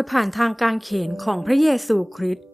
ยผ่านทางการเขนของพระเยซูคริสต์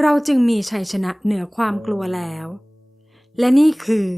เราจึงมีชัยชนะเหนือความกลัวแล้ว และนี่คือ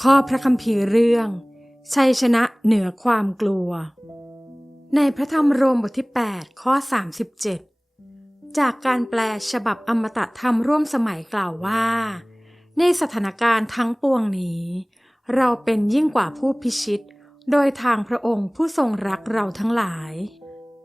ข้อพระคัมภีร์เรื่อง ชัยชนะเหนือความกลัว ในพระธรรมโรมบทที่ 8 ข้อ 37 จากการแปลฉบับอมตะธรรมร่วมสมัยกล่าวว่า ในสถานการณ์ทั้งปวงนี้ เราเป็นยิ่งกว่าผู้พิชิต โดยทางพระองค์ผู้ทรงรักเราทั้งหลาย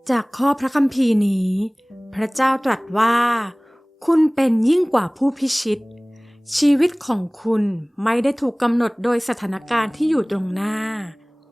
จากข้อพระคัมภีร์นี้ พระเจ้าตรัสว่า คุณเป็นยิ่งกว่าผู้พิชิต ชีวิตของคุณไม่ได้ถูกกำหนดโดยสถานการณ์ที่อยู่ตรงหน้า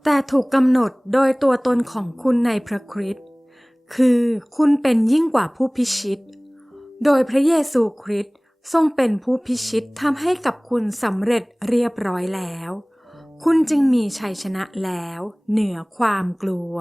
แต่ถูกกำหนดโดยตัวตนของคุณในพระคริสต์คือคุณเป็นยิ่งกว่าผู้พิชิต โดยพระเยซูคริสต์ทรงเป็นผู้พิชิตทำให้กับคุณสำเร็จเรียบร้อยแล้ว คุณจึงมีชัยชนะแล้ว เหนือความกลัว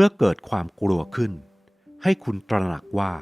มื่อเกิดความกลัวขึ้น ให้คุณตระหนักว่า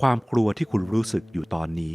ความกลัวที่คุณรู้สึกอยู่ตอนนี้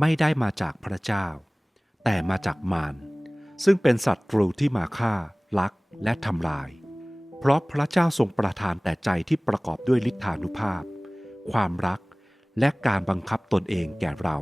ไม่ได้มาจากพระเจ้า แต่มาจากมารซึ่งเป็นศัตรูที่มาฆ่า ลักและทำลาย เพราะพระเจ้าทรงประทานแต่ใจที่ประกอบด้วยฤทธานุภาพ ความรักและการบังคับตนเองแก่เรา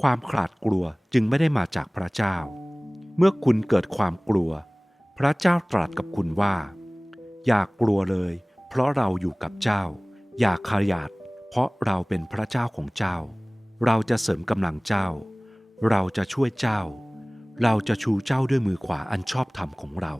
ความขลาดกลัวจึงไม่ได้มาจากพระเจ้า เมื่อคุณเกิดความกลัว พระเจ้าตรัสกับคุณว่า อย่ากลัวเลย เพราะเราอยู่กับเจ้า อย่าขยาด เพราะเราเป็นพระเจ้าของเจ้า เราจะเสริมกำลังเจ้า เราจะช่วยเจ้า เราจะชูเจ้าด้วยมือขวาอันชอบธรรมของเรา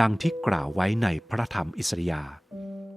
ดังที่กล่าวไว้ในพระธรรมอิสริยา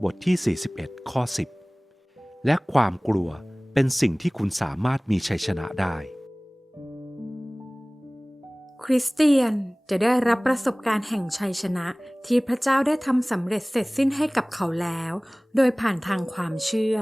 บทที่ 41 ข้อ 10 และความกลัวเป็นสิ่งที่คุณสามารถมีชัยชนะได้ คริสเตียนจะได้รับประสบการณ์แห่งชัยชนะ ที่พระเจ้าได้ทำสำเร็จเสร็จสิ้นให้กับเขาแล้ว โดยผ่านทางความเชื่อ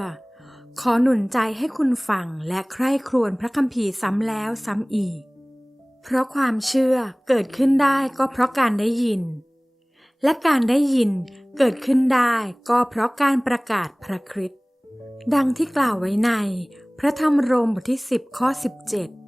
ขอหนุนใจให้คุณฟังและใคร่ครวญพระคัมภีร์ซ้ำแล้วซ้ำอีก เพราะความเชื่อเกิดขึ้นได้ก็เพราะการได้ยิน และการได้ยินเกิดขึ้นได้ก็เพราะการประกาศพระคริสต์ดังที่กล่าวไว้ใน พระธรรมโรมบทที่ 10 ข้อ 17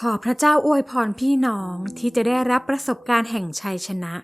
ขอพระเจ้าอวยพรพี่น้องที่จะได้รับประสบการณ์แห่งชัยชนะ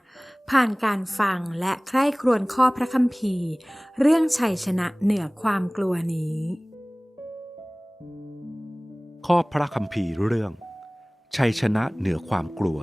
ผ่านการฟังและใคร่ครวญข้อพระคัมภีร์ เรื่องชัยชนะเหนือความกลัวนี้ ข้อพระคัมภีร์เรื่อง ชัยชนะเหนือความกลัว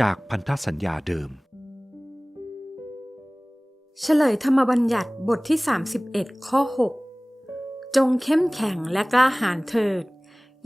จากพันธสัญญาเดิม เฉลยธรรมบัญญัติบทที่ 31 ข้อ 6 จงเข้มแข็งและกล้าหาญเถิด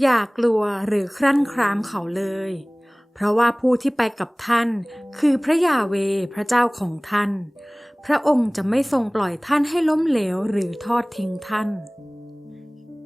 อย่ากลัวหรือครั่นครามเขาเลย เพราะว่าผู้ที่ไปกับท่าน คือพระยาเวพระเจ้าของท่าน พระองค์จะไม่ทรงปล่อยท่านให้ล้มเหลวหรือทอดทิ้งท่าน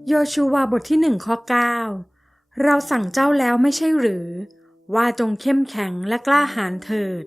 โยชูวาบทที่หนึ่งข้อ9เราสั่งเจ้าแล้วไม่ใช่หรือ ว่าจงเข้มแข็งและกล้าหาญเถิด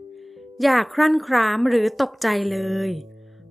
อย่าครั่นครามหรือตกใจเลย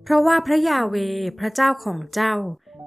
เพราะว่าพระยาเวพระเจ้าของเจ้า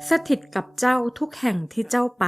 สถิตกับเจ้าทุกแห่งที่เจ้าไป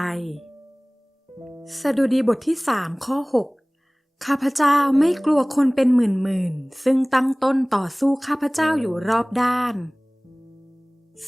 สดุดีบทที่สามข้อ 6 ข้าพเจ้าไม่กลัวคนเป็นหมื่นหมื่นๆซึ่งตั้งต้นต่อสู้ข้าพเจ้าอยู่รอบด้าน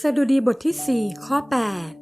สดุดีบทที่สี่ข้อ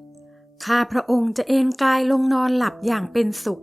8 ข้าพระองค์จะเอนกายลงนอนหลับอย่างเป็นสุข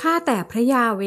ข้าแต่พระยาเว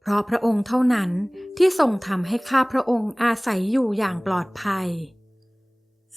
เพราะพระองค์เท่านั้นที่ทรงทำให้ข้าพระองค์อาศัยอยู่อย่างปลอดภัย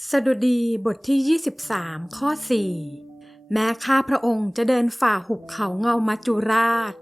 สดุดีบทที่ 23 ข้อ 4 แม้ข้าพระองค์จะเดินฝ่าหุบเขาเงามัจจุราช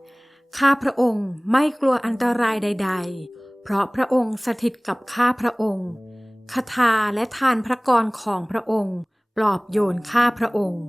ข้าพระองค์ไม่กลัวอันตรายใด ๆ เพราะพระองค์สถิตกับข้าพระองค์คาถาและทานพระกรของพระองค์ ปลอบโยนข้าพระองค์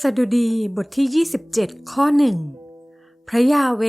สดุดีบทที่ 27 ข้อหนึ่งพระยาเว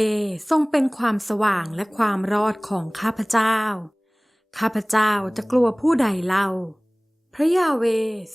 ทรงเป็นความสว่างและความรอดของข้าพเจ้า ข้าพเจ้าจะกลัวผู้ใดเล่า พระยาเว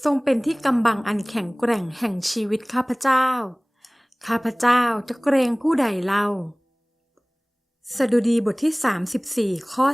ทรงเป็นที่กำบังอันแข็งแกร่งแห่งชีวิตข้าพเจ้า ข้าพเจ้าจะเกรงผู้ใดเล่า สดุดีบทที่ 34 ข้อ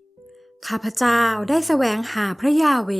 4 ข้าพเจ้าได้แสวงหาพระยาเว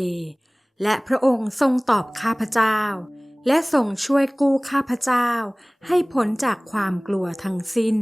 และพระองค์ทรงตอบข้าพเจ้า และทรงช่วยกู้ข้าพเจ้า ให้พ้นจากความกลัวทั้งสิ้น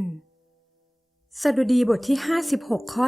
สดุดีบทที่ 56 ข้อ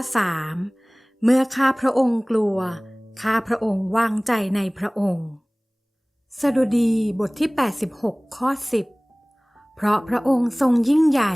3 เมื่อข้าพระองค์กลัว ข้าพระองค์วางใจในพระองค์ สดุดีบทที่ 86 ข้อ 10 เพราะพระองค์ทรงยิ่งใหญ่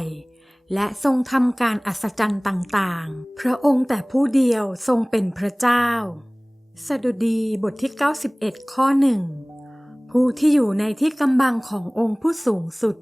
และทรงทำการอัศจรรย์ต่างๆ พระองค์แต่ผู้เดียวทรงเป็นพระเจ้า สดุดีบทที่ 91 ข้อหนึ่งผู้ที่อยู่ในที่กำบังขององค์ผู้สูงสุด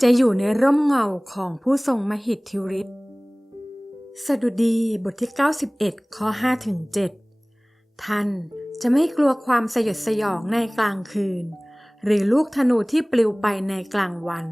จะอยู่ในร่มเงาของผู้ทรงมหิทธิฤทธิ์สดุดีบทที่ 91 ข้อ5ถึง7 ท่านจะไม่กลัวความสยดสยองในกลางคืน หรือลูกธนูที่ปลิวไปในกลางวัน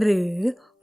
หรือ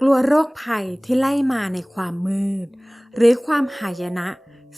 กลัวโรคภัยที่ไล่มาในความมืด หรือความหายนะ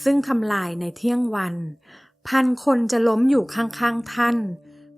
ซึ่งทำลายในเที่ยงวัน พันคนจะล้มอยู่ข้างๆท่าน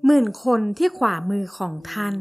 หมื่นคนที่ขวามือของท่าน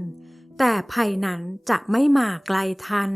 แต่ภัยนั้นจะไม่มาไกลท่าน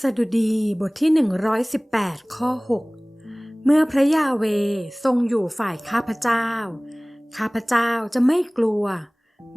สดุดีบทที่ 118 ข้อ 6 เมื่อพระยาเวทรงอยู่ฝ่ายข้าพเจ้า ข้าพเจ้าจะไม่กลัว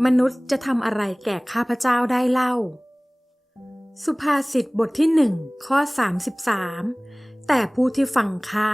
มนุษย์จะทำอะไรแก่ข้าพเจ้าได้เล่า สุภาษิตบทที่หนึ่งข้อ 33 แต่ผู้ที่ฟังข้า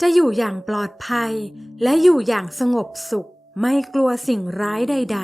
จะอยู่อย่างปลอดภัย และอยู่อย่างสงบสุข ไม่กลัวสิ่งร้ายใด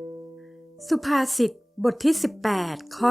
ๆ สุภาษิตบทที่ 18 ข้อ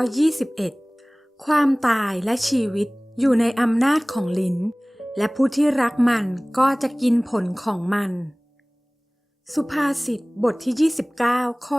21 ความตายและชีวิตอยู่ในอำนาจของลิ้น และผู้ที่รักมันก็จะกินผลของมัน สุภาษิตบทที่ 29 ข้อ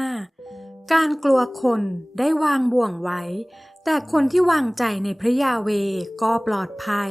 25 การกลัวคนได้วางบ่วงไว้ แต่คนที่วางใจในพระยาเวก็ปลอดภัย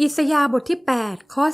อิสยาบทที่ 8 ข้อ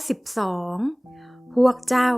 12 พวกเจ้า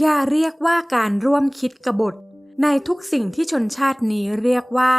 อย่าเรียกว่าการร่วมคิดกบฏ ในทุกสิ่งที่ชนชาตินี้เรียกว่า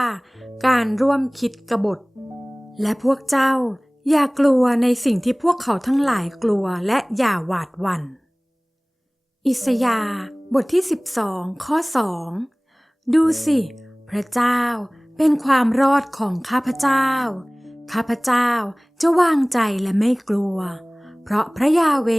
การร่วมคิดกบฏ และพวกเจ้า อย่ากลัวในสิ่งที่พวกเขาทั้งหลายกลัวและอย่าหวาดหวัน่น อิสยาห์บทที่ 12 ข้อ 2 ดูสิ พระเจ้าเป็นความรอดของข้าพเจ้า ข้าพเจ้าจะวางใจและไม่กลัว เพราะพระยาเว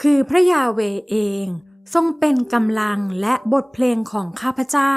คือพระยาเวเอง ทรงเป็นกำลังและบทเพลงของข้าพเจ้า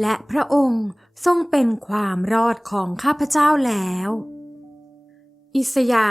และพระองค์ทรงเป็นความรอดของข้าพเจ้าแล้ว อิสยา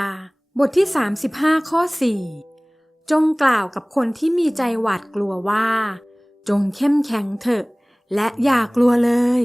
บทที่ 35 ข้อ 4 จงกล่าวกับคนที่มีใจหวาดกลัวว่า จงเข้มแข็งเถอะ และอย่ากลัวเลย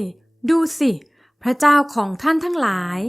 ดูสิ พระเจ้าของท่านทั้งหลาย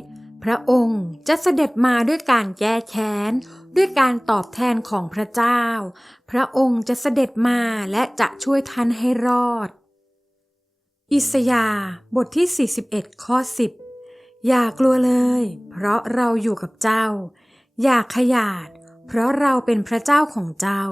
พระองค์จะเสด็จมาด้วยการแก้แค้น ด้วยการตอบแทนของพระเจ้า พระองค์จะเสด็จมาและจะช่วยท่านให้รอด อิสยาบทที่ 41 ข้อ 10 อย่ากลัวเลย เพราะเราอยู่กับเจ้า อย่าขยาด เพราะเราเป็นพระเจ้าของเจ้า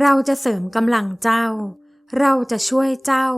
เราจะเสริมกำลังเจ้า เราจะช่วยเจ้า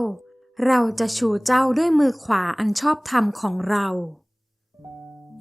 เราจะชูเจ้าด้วยมือขวาอันชอบธรรมของเรา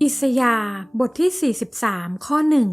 อิสยาบทที่ 43 ข้อหนึ่ง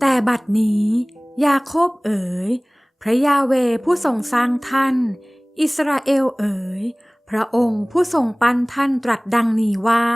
แต่บัดนี้ ยาโคบเอ๋ย พระยาเวผู้ทรงสร้างท่าน อิสราเอลเอ๋ย พระองค์ผู้ทรงปั้นท่านตรัสดังนี้ว่า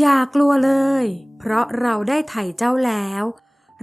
อย่ากลัวเลย เพราะเราได้ไถ่เจ้าแล้ว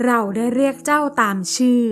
เราได้เรียกเจ้าตามชื่อ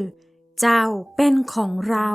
เจ้าเป็นของเรา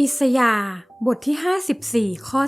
อิสยาบทที่ 54 ข้อ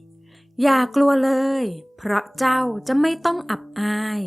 4 อย่ากลัวเลย เพราะเจ้าจะไม่ต้องอับอาย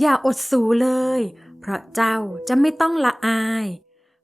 อย่าอดสูเลย เพราะเจ้าจะไม่ต้องละอาย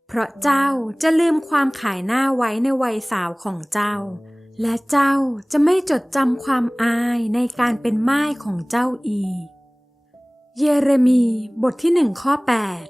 เพราะเจ้าจะลืมความขายหน้าไว้ในวัยสาวของเจ้า และเจ้าจะไม่จดจำความอายในการเป็นม่ายของเจ้าอีก เยเรมีบทที่หนึ่งข้อ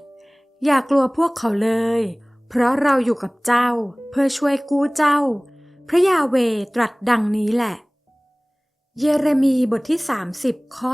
8 อย่ากลัวพวกเขาเลย เพราะเราอยู่กับเจ้าเพื่อช่วยกู้เจ้า พระยาเวตรัสดังนี้แหละ เยเรมีบทที่ 30 ข้อ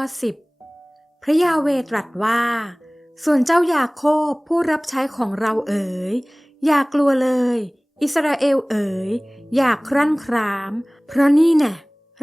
10 พระยาเวตรัสว่า ส่วนเจ้ายาโคบผู้รับใช้ของเราเอ๋ยอย่ากลัวเลย อิสราเอลเอ๋ย อย่าครั่นคราม เพราะนี่แน่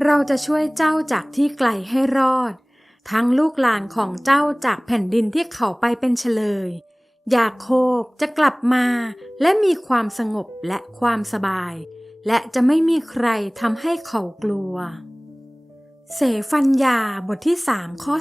เราจะช่วยเจ้าจากที่ไกลให้รอด ทั้งลูกหลานของเจ้าจากแผ่นดินที่เขาไปเป็นเฉลย อยากโคบจะกลับมา และมีความสงบและความสบาย และจะไม่มีใครทำให้เขากลัว เสฟัญญาบทที่สามข้อ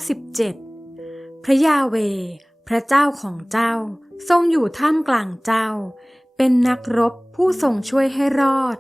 17 พระยาเว พระเจ้าของเจ้า ทรงอยู่ท่ามกลางเจ้า เป็นนักรบผู้ทรงช่วยให้รอด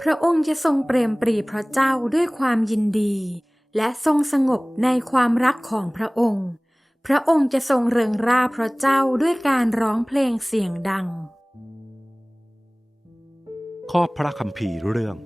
พระองค์จะทรงเปรมปรีเพราะเจ้าด้วยความยินดี และทรงสงบในความรักของพระองค์ พระองค์จะทรงเริงร่าเพราะเจ้าด้วยการร้องเพลงเสียงดัง ข้อพระคัมภีร์เรื่อง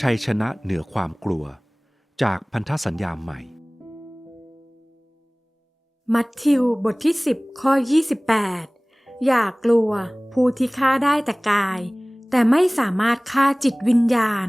ชัยชนะเหนือความกลัว จากพันธสัญญาใหม่ มัทธิวบทที่ 10 ข้อ 28 อย่ากลัว ผู้ที่ฆ่าได้แต่กาย แต่ไม่สามารถฆ่าจิตวิญญาณ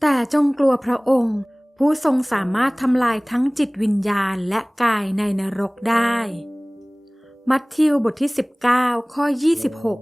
แต่จงกลัวพระองค์ ผู้ทรงสามารถทำลายทั้งจิตวิญญาณและกายในนรกได้ มัทธิวบทที่ 19 ข้อ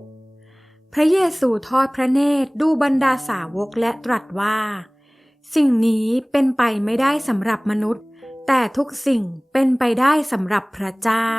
26 พระเยซูทอดพระเนตรดูบรรดาสาวกและตรัสว่า สิ่งนี้เป็นไปไม่ได้สำหรับมนุษย์ แต่ทุกสิ่งเป็นไปได้สำหรับพระเจ้า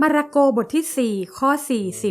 มาระโกบทที่4ข้อ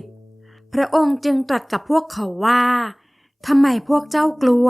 40พระองค์จึงตรัสกับพวกเขาว่าทำไมพวกเจ้ากลัว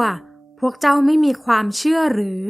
พวกเจ้าไม่มีความเชื่อหรือ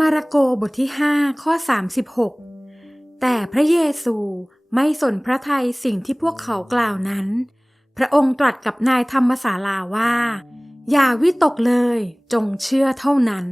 มาระโกบทที่5ข้อ36แต่พระเยซูไม่สนพระทัยสิ่งที่พวกเขากล่าวนั้น พระองค์ตรัสกับนายธรรมศาลาว่า อย่าวิตกเลย จงเชื่อเท่านั้น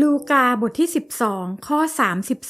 ลูกาบทที่ 12 ข้อ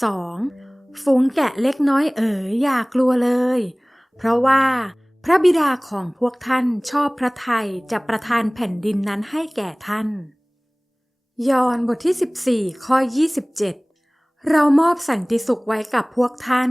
32 ฝูงแกะเล็กน้อยเอ๋ยอย่ากลัวเลย เพราะว่าพระบิดาของพวกท่านชอบพระทัยจะประทานแผ่นดินนั้นให้แก่ท่าน ยอห์นบทที่ 14 ข้อ 27 เรามอบสันติสุขไว้กับพวกท่าน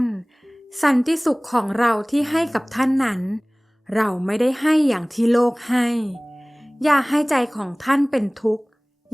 สันติสุขของเราที่ให้กับท่านนั้น เราไม่ได้ให้อย่างที่โลกให้ อย่าให้ใจของท่านเป็นทุกข์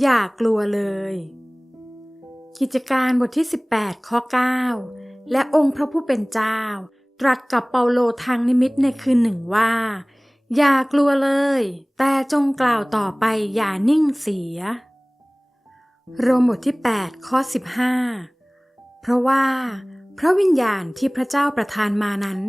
อย่ากลัวเลย กิจการบทที่ 18 ข้อ 9 และองค์พระผู้เป็นเจ้า ตรัสกับเปาโลทางนิมิตในคืนหนึ่งว่า อย่ากลัวเลย แต่จงกล่าวต่อไปอย่านิ่งเสีย โรมบทที่ 8 ข้อ 15 เพราะว่า พระวิญญาณที่พระเจ้าประทานมานั้น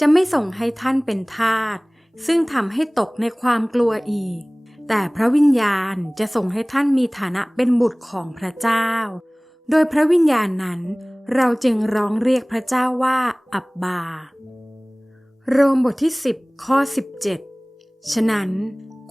จะไม่ส่งให้ท่านเป็นทาสซึ่งทำให้ตกในความกลัวอีก แต่พระวิญญาณจะส่งให้ท่านมีฐานะเป็นบุตรของพระเจ้า โดยพระวิญญาณนั้น เราจึงร้องเรียกพระเจ้าว่า อับบา โรมบทที่ 10 ข้อ 17 ฉะนั้น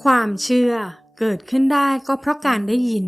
ความเชื่อเกิดขึ้นได้ก็เพราะการได้ยิน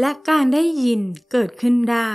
และการได้ยินเกิดขึ้นได้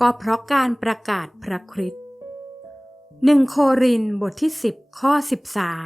ก็เพราะการประกาศพระคริสต์หนึ่งโครินบทที่ 10 ข้อ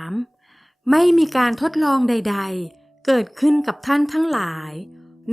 13 ไม่มีการทดลองใด ๆ เกิดขึ้นกับท่านทั้งหลาย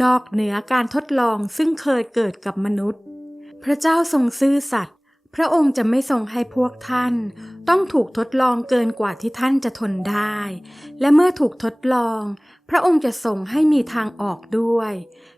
นอกเหนือการทดลองซึ่งเคยเกิดกับมนุษย์ พระเจ้าทรงซื่อสัตย์พระองค์จะไม่ทรงให้พวกท่าน ต้องถูกทดลองเกินกว่าที่ท่านจะทนได้ และเมื่อถูกทดลอง พระองค์จะทรงให้มีทางออกด้วย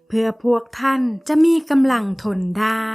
เพื่อพวกท่านจะมีกำลังทนได้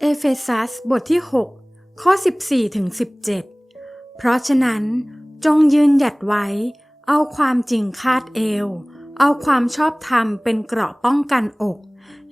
เอเฟซัสบทที่ 6 ข้อ 14ถึง17 เพราะฉะนั้นจงยืนหยัดไว้ เอาความจริงคาดเอว เอาความชอบธรรมเป็นเกราะป้องกันอก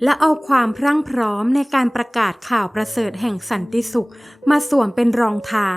และเอาความพรั่งพร้อมในการประกาศข่าวประเสริฐแห่งสันติสุข มาสวมเป็นรองเท้า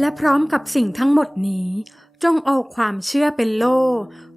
และพร้อมกับสิ่งทั้งหมดนี้ จงเอาความเชื่อเป็นโล่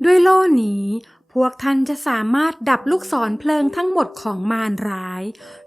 ด้วยโล่นี้พวกท่านจะสามารถดับลูกศรเพลิงทั้งหมดของมารร้าย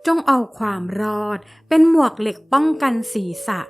จงเอาความรอด เป็นหมวกเหล็กป้องกันศีรษะ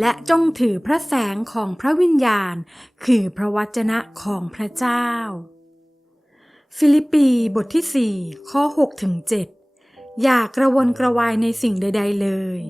และจงถือพระแสงของพระวิญญาณ คือพระวจนะของพระเจ้า ฟิลิปปีบทที่ 4 ข้อ6ถึง7อย่ากระวนกระวายในสิ่งใด ๆ เลย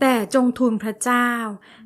แต่จงทูลพระเจ้า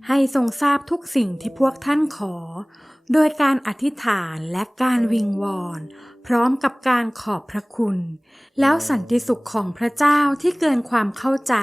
ให้ทรงทราบทุกสิ่งที่พวกท่านขอ โดยการอธิษฐานและการวิงวอน พร้อมกับการขอบพระคุณ แล้วสันติสุขของพระเจ้าที่เกินความเข้าใจ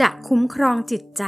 จะคุ้มครองจิตใจ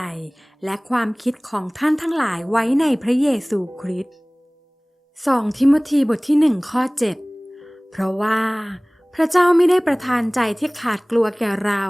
และความคิดของท่านทั้งหลายไว้ในพระเยซูคริสต์ 2 ทิโมธีบทที่ 1 ข้อ 7 เพราะว่า พระเจ้าไม่ได้ประทานใจที่ขาดกลัวแก่เรา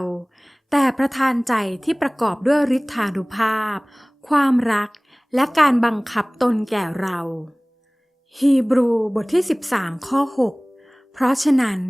แต่ประทานใจที่ประกอบด้วยฤทธานุภาพ ความรัก และการบังคับตนแก่เรา ฮีบรูบทที่ 13 ข้อ 6 เพราะฉะนั้น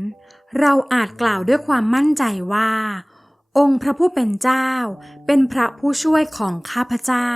เราอาจกล่าวด้วยความมั่นใจว่า องค์พระผู้เป็นเจ้า เป็นพระผู้ช่วยของข้าพเจ้า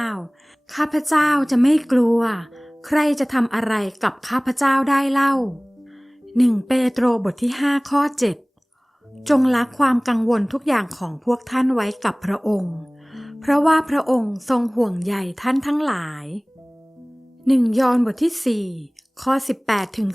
ข้าพเจ้าจะไม่กลัว ใครจะทำอะไรกับข้าพเจ้าได้เล่า หนึ่งเปโตรบทที่ 5 ข้อ 7 จงละความกังวลทุกอย่างของพวกท่านไว้กับพระองค์ เพราะว่าพระองค์ทรงห่วงใยท่านทั้งหลายหนึ่งยอห์นบทที่ 4 ข้อ 18ถึง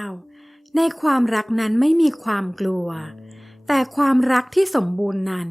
19 ในความรักนั้นไม่มีความกลัว แต่ความรักที่สมบูรณ์นั้น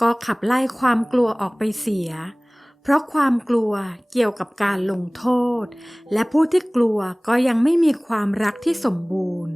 ก็ขับไล่ความกลัวออกไปเสียเเพราะความกลัวเกี่ยวกับการลงโทษ และผู้ที่กลัวก็ยังไม่มีความรักที่สมบูรณ์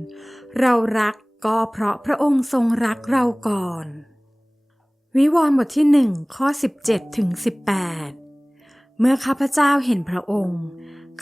เรารักก็เพราะพระองค์ทรงรักเราก่อน วิวรณ์บทที่หนึ่งข้อ 17ถึง18 เมื่อข้าพเจ้าเห็นพระองค์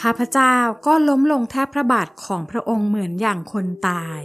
ข้าพเจ้าก็ล้มลงแทบพระบาทของพระองค์เหมือนอย่างคนตาย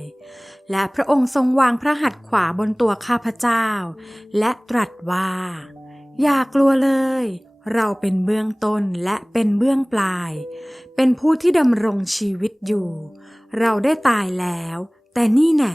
และพระองค์ทรงวางพระหัตถ์ขวาบนตัวข้าพเจ้า และตรัสว่า อย่ากลัวเลย เราเป็นเบื้องต้นและเป็นเบื้องปลาย เป็นผู้ที่ดำรงชีวิตอยู่ เราได้ตายแล้ว แต่นี่แน่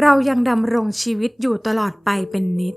เรายังดำรงชีวิตอยู่ตลอดไปเป็นนิด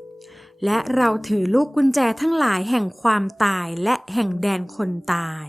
และเราถือลูกกุญแจทั้งหลายแห่งความตายและแห่งแดนคนตาย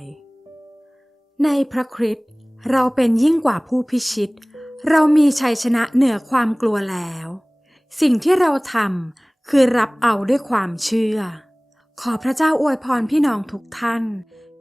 ในพระคริสต์เราเป็นยิ่งกว่าผู้พิชิต เรามีชัยชนะเหนือความกลัวแล้ว สิ่งที่เราทำคือรับเอาด้วยความเชื่อ ขอพระเจ้าอวยพรพี่น้องทุกท่าน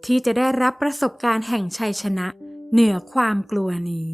ที่จะได้รับประสบการณ์แห่งชัยชนะ เหนือความกลัวนี้